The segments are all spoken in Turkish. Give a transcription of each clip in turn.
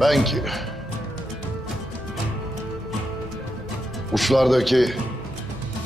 Ben ki uçlardaki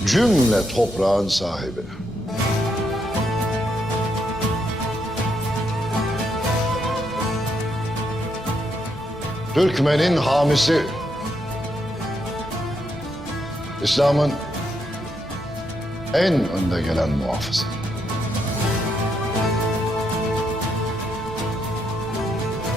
cümle toprağın sahibi. Türkmen'in hamisi. İslam'ın en önde gelen muhafızı.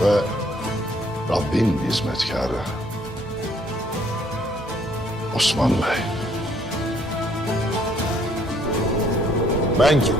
Ve Rabbin hizmetkarı Osman Bey. Ben ki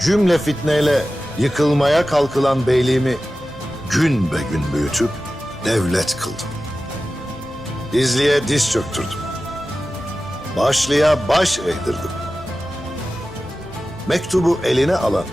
cümle fitneyle yıkılmaya kalkılan beyliğimi gün be gün büyütüp devlet kıldım. Dizliye diz çöktürdüm. Başlıya baş eğdirdim. Mektubu eline alan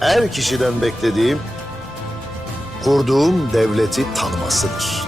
her kişiden beklediğim kurduğum devleti tanımasıdır.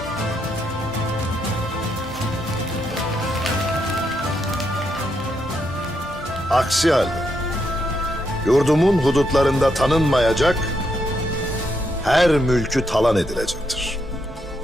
Aksi halde yurdumun hudutlarında tanınmayacak, her mülkü talan edilecektir.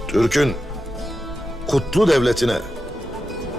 Türk'ün kutlu devletine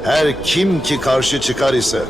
her kim ki karşı çıkar ise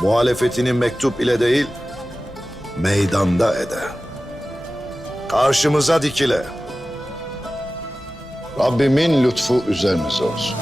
muhalefetini mektup ile değil, meydanda ede. Karşımıza dikile. Rabbimin lütfu üzerinize olsun.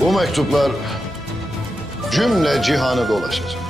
Bu mektuplar cümle cihanı dolaşacak.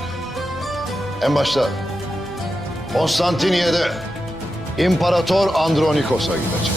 En başta Konstantiniye'de İmparator Andronikos'a gidecek.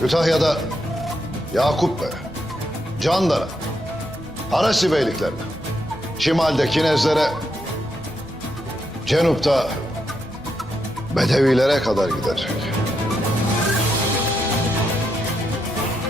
Kütahya'da Yakup Bey, Candar'a, Harasi beyliklerine, şimalde Kinezlere, Cenup'ta Bedevilere kadar gidecek.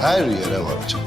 Her yere varacak.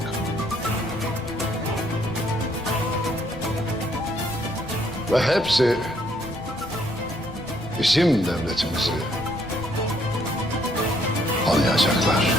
Ve hepsi bizim devletimizi tanıyacaklar.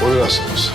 Buyurasınız.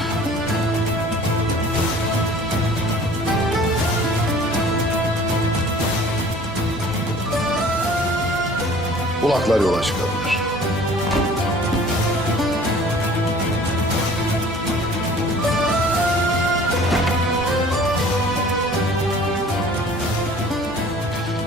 Kulaklar yola çıkabilir.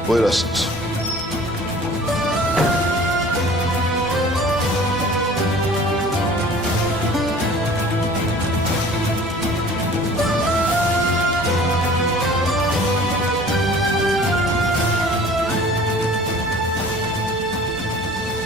Buyurasınız.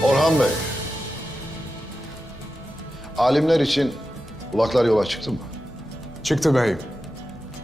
Orhan Bey. Alimler için kulaklar yola çıktı mı? Çıktı beyim.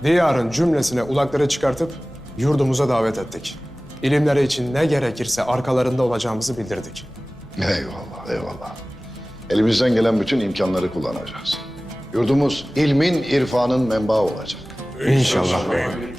Diyarın cümlesine ulakları çıkartıp yurdumuza davet ettik. İlimleri için ne gerekirse arkalarında olacağımızı bildirdik. Eyvallah, eyvallah. Elimizden gelen bütün imkanları kullanacağız. Yurdumuz ilmin, irfanın menbaı olacak. İnşallah beyim.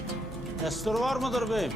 Destur var mıdır beyim?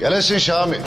Gelesin Şamil.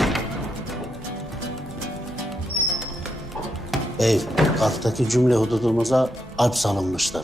Bey, Kart'taki cümle hududumuza alp salınmıştır.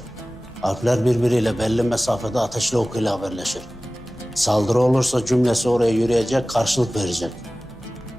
Alpler birbiriyle belli mesafede ateşli okuyla haberleşir. Saldırı olursa cümlesi oraya yürüyecek, karşılık verecek.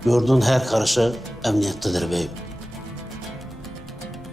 Yurdun her karışı emniyettedir beyim.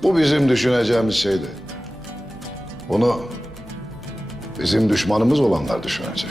Bu bizim düşüneceğimiz şeydi. Bunu bizim düşmanımız olanlar düşünecek.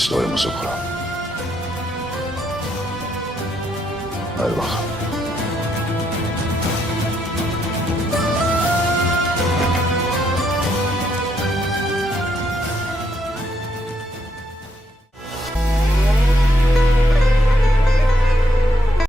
Biz de oyumuzu kuralım. Hadi bakalım.